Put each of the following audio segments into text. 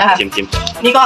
นะคะชิมชิมนี่ก็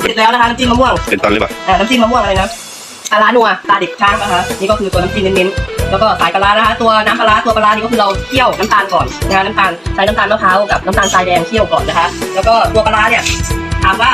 เสร็จแล้วนะคะน้ำจิ้มมะม่วงเป็นตอนหรือเปล่าอ่าน้ำจิ้มมะม่วงอะไรนะปลาร้านัวตาเด็กช้างนะคะนี่ก็คือตัวน้ำจิ้มเน้นๆแล้วก็สายปลาร้านะคะตัวน้ำปลาร้าตัวปลาร้านี่ก็คือเราเคี่ยวน้ำตาลก่อนนะคะน้ำตาลใช้น้ำตาลมะพร้าวกับน้ำตาลทรายแดงเคี่ยวก่อนนะคะ แล้วก็ตัวปลาร้าเนี่ยถามว่า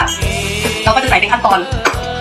เราก็จะใส่เป็นขั้นตอน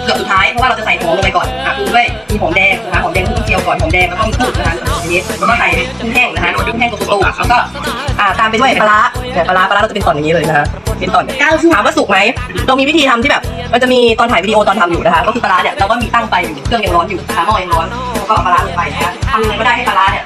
เกือบสุดท้ายเพราะว่าเราจะใส่หอมลงไปก่อนอะปรุงด้วยมีหอมแดงนะคะหอมแดงคือต้องเจียวก่อนหอมแดงแล้วก็มีกุ้งนะคะทีนี้แล้วก็ใส่กุ้งแห้งนะคะกุ้งแห้งตัวโตๆแล้วก็ อ่าตามไปด้วยปลาร้าเนี่ยปลาร้าปลาร้าเราจะเป็นตอนอย่างนี้เลยนะคะเป็นตอนถามว่าสุกไหมเรามีวิธีทำที่แบบมันจะมีตอนถ่ายวิดีโอตอนทำอยู่นะคะ ก็คือปลาร้าเนี่ยเราก็มีตั้งไฟอยู่เครื่องยังร้อนอยู่นะคะหม้อยังร้อนแล้วก็เอาปลาร้าลงไปนะคะทำยังไงก็ได้ให้ปลาร้าเนี่ย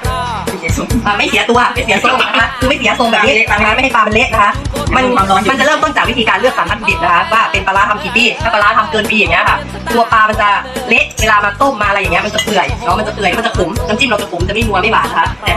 อ่าไม่เสียตัวไม่เสียทรงนะคะคือไม่เสียทรงแบบนี้นะคะไม่ให้ปลามันเละนะคะมันมันจะเริ่มต้นจากวิธีการเลือกสารวัตถุดิบนะคะว่าเป็นปลาร้าทำกี่ปีถ้าปลาร้าทำเกินปีอย่างเงี้ยค่ะตัวปลามันจะเละเวลามาต้มมาอะไรอย่างเงี้ยมันจะเปื่อยเนาะมันจะเปื่อยมันจะขมน้ำจิ้มเราจะขมจะไม่นัวไม่หวานนะคะแต่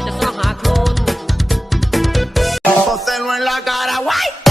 Hacerlo I got a white.